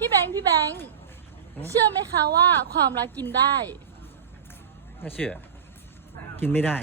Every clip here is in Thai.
พี่แบงค์พี่แบงค์เชื่อไหมคะว่าความรักกินได้ ไม่เชื่อ กินไม่ได้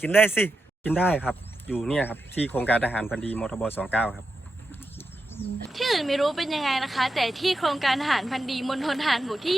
กินได้สิ กินได้ครับ อยู่เนี่ยครับ ที่โครงการทหารพันดีมทบ29 ครับ ที่อื่นไม่รู้เป็นยังไงนะคะ แต่ที่โครงการทหารพันดีมณฑลทหารบกที่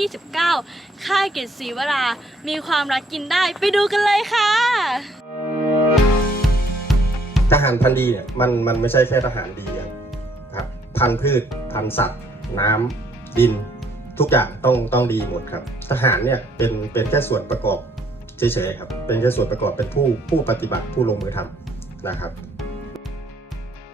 29 ค่ายเกตศรีวรา มีความรักกินได้ไปดูกันเลยค่ะ ทหารพันดีเนี่ยมันมันไม่ใช่แค่ทหารดีครับครับพันธุ์พืชพันธุ์สัตว์ น้ำดินทุกอย่างต้องต้องดีหมดครับ ทหารเนี่ยเป็นเป็นแค่ส่วนประกอบเฉยๆครับ เป็นแค่ส่วนประกอบเป็นผู้ผู้ปฏิบัติผู้ลงมือทำนะครับ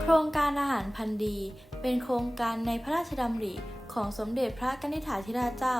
โครงการอาหารพันธีเป็นโครงการในพระราชดำริของสมเด็จพระกนิษฐาธิราชเจ้า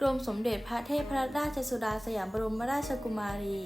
กรมสมเด็จพระเทพรัตนราชสุดาสยามบรมราชกุมารี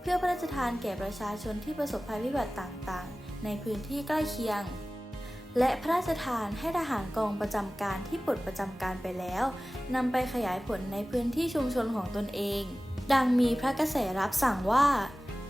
เพื่อพระราชทานแก่ประชาชนที่ประสบภัยพิบัติต่างๆ ในพื้นที่ใกล้เคียง และพระราชทานให้ทหารกองประจำการที่ปลดประจำการไปแล้วนำไปขยายผลในพื้นที่ชุมชนของตนเอง ดังมีพระกระแสรับสั่งว่า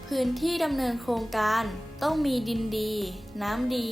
พื้นที่ดำเนินโครงการต้องมีดินดี น้ำดี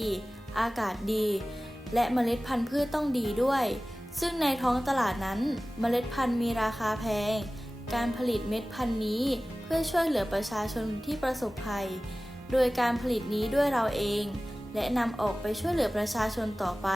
อากาศดี และเมล็ดพันธุ์พืชต้องดีด้วย ซึ่งในท้องตลาดนั้นเมล็ดพันธุ์มีราคาแพง การผลิตเม็ดพันธุ์นี้เพื่อช่วยเหลือประชาชนที่ประสบภัย โดยการผลิตนี้ด้วยเราเอง และนำออกไปช่วยเหลือประชาชนต่อไป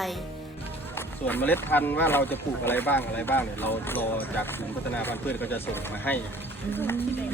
ส่วนเมล็ดพันธุ์ว่าเราจะปลูกอะไรบ้างอะไรบ้างเนี่ยเรารอจากศูนย์พัฒนาพันธุ์พืชก็จะส่งมาให้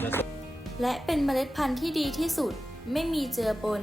จะส่งและเป็นเมล็ดพันธุ์ที่ดีที่สุด ไม่มีเจือปน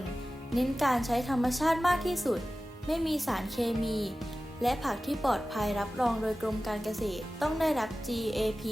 เน้นการใช้ธรรมชาติมากที่สุด ไม่มีสารเคมี และผักที่ปลอดภัยรับรองโดยกรมการเกษตรต้องได้รับ GAP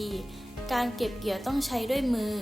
การเก็บเกี่ยวต้องใช้ด้วยมือ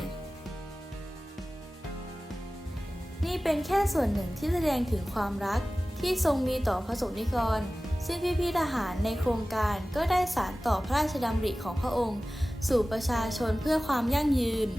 นี่เป็นแค่ส่วนหนึ่งที่แสดงถึงความรักที่ทรงมีต่อพระสงฆ์นิกร ซึ่งพี่ๆทหารในโครงการก็ได้สารต่อพระราชดำริของพระองค์ สู่ประชาชนเพื่อความยั่งยืน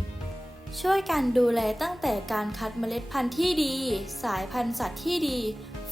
ช่วยกันดูแลตั้งแต่การคัดเมล็ดพันธุ์ที่ดี สายพันธุ์สัตว์ที่ดี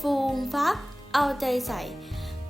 ฟูมฟัก เอาใจใส่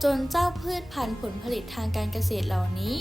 จนเจ้าพืชพันธุ์ผลผลิตทางการเกษตรเหล่านี้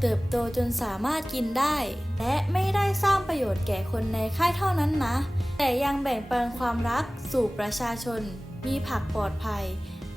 เติบโตจนสามารถกินได้ และไม่ได้สร้างประโยชน์แก่คนในค่ายเท่านั้นนะ แต่ยังแบ่งปันความรักสู่ประชาชน มีผักปลอดภัย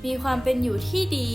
มีความเป็นอยู่ที่ดี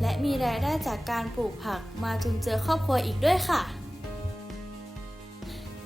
และมีรายได้จากการปลูกผักมาจุนเจือครอบครัวอีกด้วยค่ะ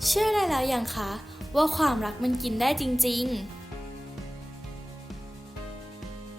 เชื่อได้แล้วยังคะ ว่าความรักมันกินได้จริง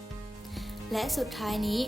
ๆ และสุดท้ายนี้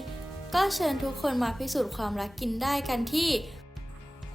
ก็เชิญทุกคนมาพิสูจน์ความรักกินได้กันที่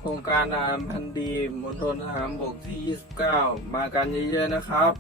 ครงการทหารพันดีมณฑลทหารบกที่ 29 มากันเยอะๆนะครับ